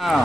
อ้าว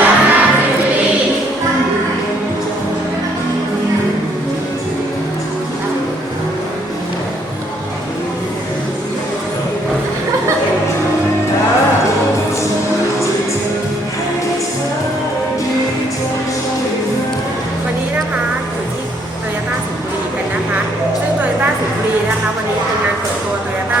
วันนี้นะคะอยู่ที่โตโยต้าสิงห์บุรีกันนะคะ ซึ่งโตโยต้าสิงห์บุรีนะคะ วันนี้เป็นงานเปิดตัวโตโยต้า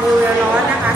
นะคะเป็นออนิวเวลอนะคะ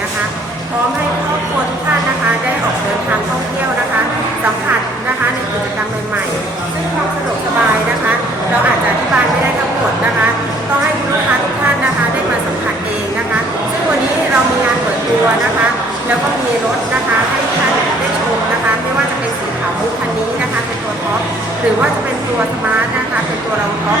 หรือว่าจะเป็นตัวสมาร์ทนะคะ เป็นตัวรองท็อป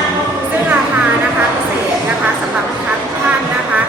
ซึ่งราคานะคะพิเศษนะคะสำหรับลูกค้าทุกท่านนะคะ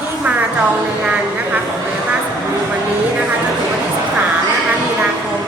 ที่มาจองในงานนะคะของโตโยต้าสิงห์บุรีวันนี้นะคะจนถึงวันที่ 13 นะคะ มีนาคม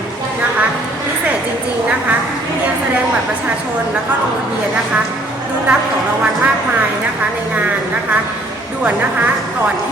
นะคะ พิเศษจริงๆนะคะเพียงแสดงบัตรประชาชนแล้วก็ลงทะเบียนนะคะรุนรับของรางวัลมากมายนะคะในงานนะคะ ด่วนนะคะก่อนที่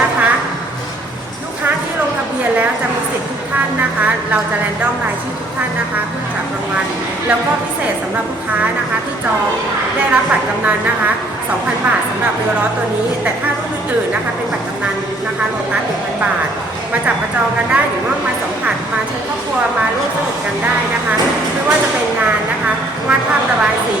เราจะแรนดอมรายชื่อทุกท่านนะคะเพื่อจับรางวัลแล้วก็พิเศษสำหรับลูกค้านะคะ ที่จองได้รับบัตรกำนันนะคะ 2,000 บาทสำหรับเรือล้อตัวนี้ แต่ถ้ารุ่นอื่นๆนะคะเป็นบัตรกำนันนะคะโลตัส1,000 บาท มาจับมาจองกันได้หรือว่ามาสัมผัสมาเชิญครอบครัวมาร่วมสนุกกันได้นะคะไม่ว่าจะเป็นงานนะคะวาดภาพระบายสี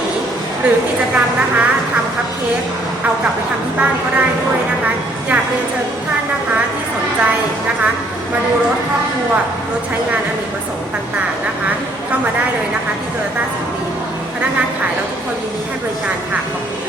หรือกิจกรรมนะคะทำคัพเค้กเอากลับไปทำที่บ้านก็ได้ด้วยนะคะ อยากเรียนเชิญทุกท่านนะคะที่สนใจนะคะ มาดูรถครอบครัวรถใช้งานอเนกประสงค์ต่างๆนะคะ เข้ามาได้เลยนะคะที่โตโยต้าสิงห์บุรีพนักงานขายเราทุกคนยินดีให้บริการค่ะขอบคุณ